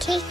cake.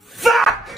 Fuck!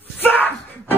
Fuck!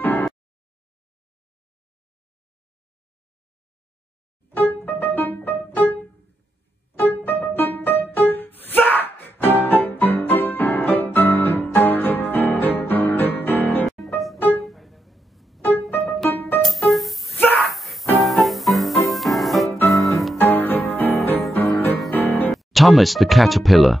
Thomas the Caterpillar.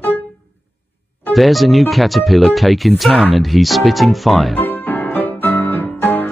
There's a new caterpillar cake in town and he's spitting fire.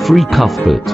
Free Cuthbert.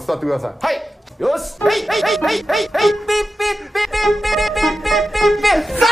座ってくださいはいよしはいはいはいはいはいはいピッピッピッピッピッピッピッピッピッピッさ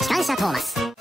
機関車トーマス。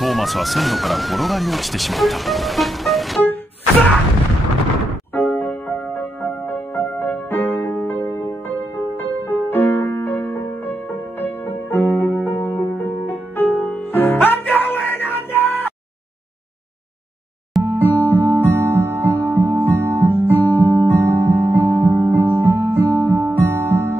トーマスは線路から転がり落ちてしまった。